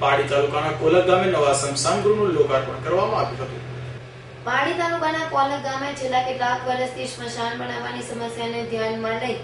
પાડી તાલુકાના કોલક ગામે નવા સ્મશાન ગૃહનું લોકાર્પણ કરવામાં આવ્યું હતું. પાડી તાલુકાના કોલક ગામે છેલ્લા કેટલાક વર્ષથી સ્મશાન બનાવવાની સમસ્યાને ધ્યાનમાં લઈ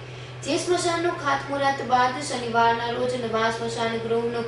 જે સ્મશાનનું ખાતમુહૂર્ત બાદ શનિવારના રોજ નવા સ્મશાન ગૃહનું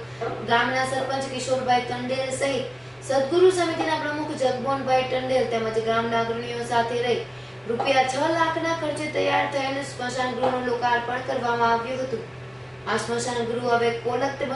ગામના સરપંચ કિશોરભાઈ ટંડેલ સહિત સદગુરુ સમિતિના પ્રમુખ જગમોહનભાઈ ટંડેલ તેમજ ગામના અગ્રણીઓ સાથે રહી રૂપિયા છ લાખના ખર્ચે તૈયાર થયેલ સ્મશાન ગૃહનું લોકાર્પણ કરવામાં આવ્યું હતું. આ સ્મશાન ગૃહ હવે કોલક તેમજ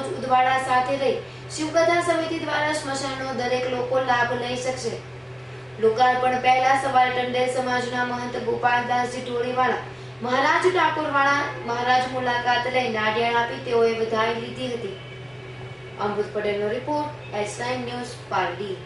સાથે રહી શિવકથા સમિતિ દ્વારા સ્મશાનનો દરેક લોકો લાભ લઈ શકશે. લોકાર્પણ પહેલા સવારે ટંડેલ સમાજના મહંત ગોપાલદાસજી ટોળીવાળા, મહારાજ ઠાકોરવાળા, મહારાજ મુલાકાત લઈ નાડિયાળ આપી તેઓએ વધાઈ લીધી હતી. અમૃત પટેલનો રિપોર્ટ એસ ન્યૂઝ, પારડી.